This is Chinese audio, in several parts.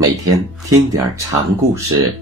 每天听点禅故事，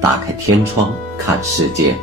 打开天窗看世界。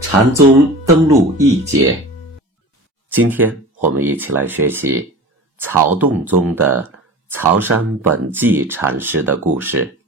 禅宗登陆一节，今天我们一起来学习曹洞宗的曹山本纪禅师的故事。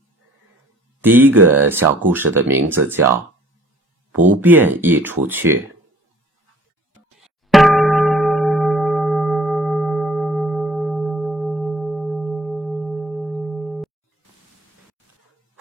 第一个小故事的名字叫“不变一出去”。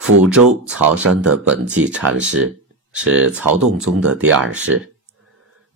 抚州曹山的本纪禅师是曹洞宗的第二世，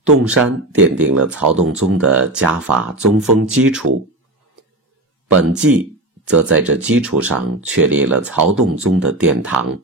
洞山奠定了曹洞宗的家法宗风基础，本纪则在这基础上确立了曹洞宗的殿堂。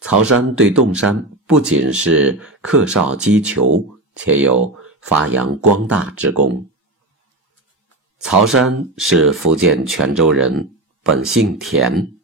曹山对洞山不仅是克绍击球，且有发扬光大之功。曹山是福建泉州人，本姓田。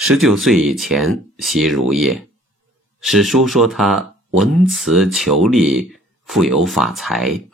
十九岁以前习儒业，史书说他文辞遒丽，富有法才，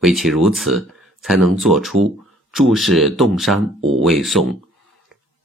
唯其如此，才能做出注释洞山五味颂、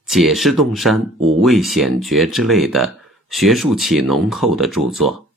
解释洞山五味显诀之类的学术气浓厚的著作。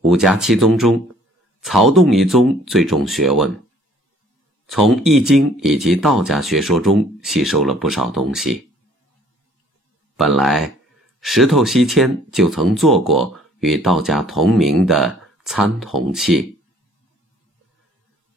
五家七宗中，曹洞一宗最重学问，从《易经》以及道家学说中吸收了不少东西。本来，石头西迁就曾做过与道家同名的参同器。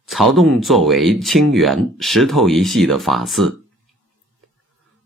曹洞作为清源石头一系的法寺，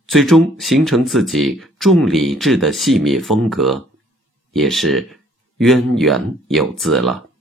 最终形成自己重礼制的细密风格，也是渊源有字了。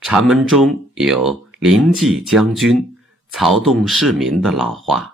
禅门中有“临济将军，曹洞市民”的老话。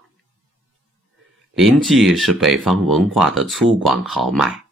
临济是北方文化的粗犷豪迈，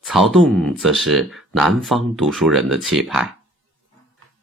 曹洞则是南方读书人的气派，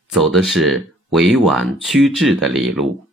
走的是委婉曲致的理路。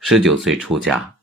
十九岁出家，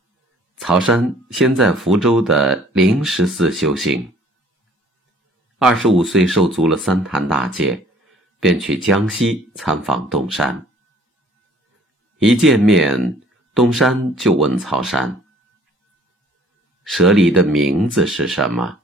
曹山先在福州的灵石寺修行。二十五岁受足了三坛大戒，便去江西参访东山。一见面，东山就问曹山。舍里的名字是什么？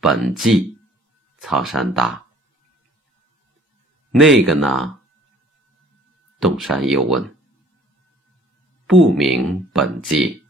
本纪，曹山答。那个呢？洞山又问。不明本纪。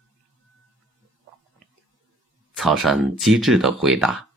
曹山机智的回答：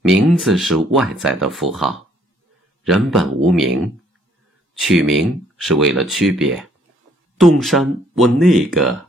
名字是外在的符号，人本无名，取名是为了区别。洞山问那个。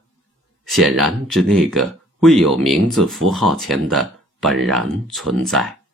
显然指那个未有名字符号前的本然存在，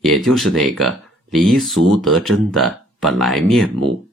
也就是那个离俗得真的本来面目。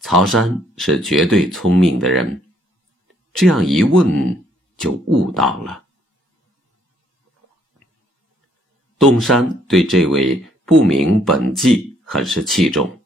曹山是绝对聪明的人，这样一问就悟到了。洞山对这位不明本纪很是器重，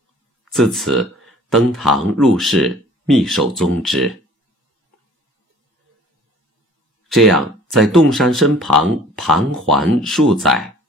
自此登堂入室，密授宗旨。这样，在洞山身旁盘桓数载，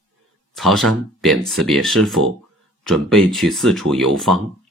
曹山便辞别师傅，准备去四处游方，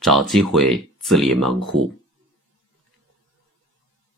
找机会自立门户。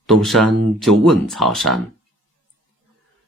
洞山就问曹山：“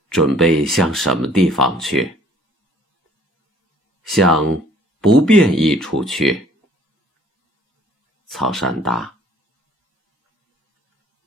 准备向什么地方去？”“向不变一处去。”曹山答：“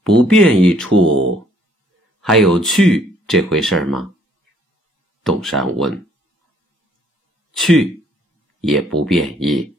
不变一处。”还有去这回事吗？洞山问。去，也不变异。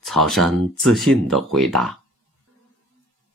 曹山自信的回答。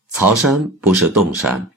曹山不是洞山，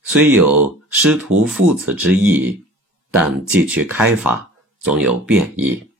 虽有师徒父子之意，但既去开发，总有变异。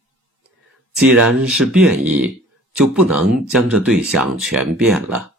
既然是变异，就不能将这对象全变了，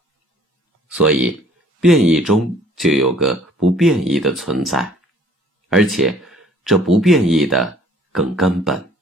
所以变异中。就有个不变异的存在，而且这不变异的更根本。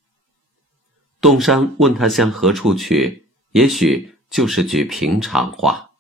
洞山问他向何处去，也许就是句平常话。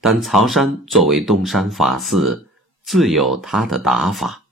但曹山作为洞山法寺，自有他的打法。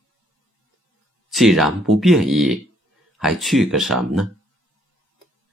既然不变异，还去个什么呢？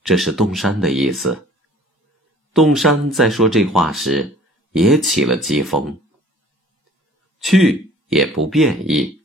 这是东山的意思。东山在说这话时，也起了疾风。去也不变异。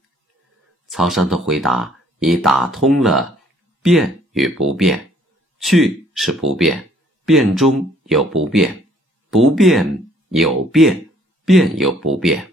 曹山的回答已打通了变与不变。去是不变，变中有不变，不变有变，变有不变。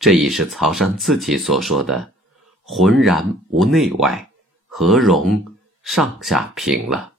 这已是曹山自己所说的“浑然无内外，何容上下平”了。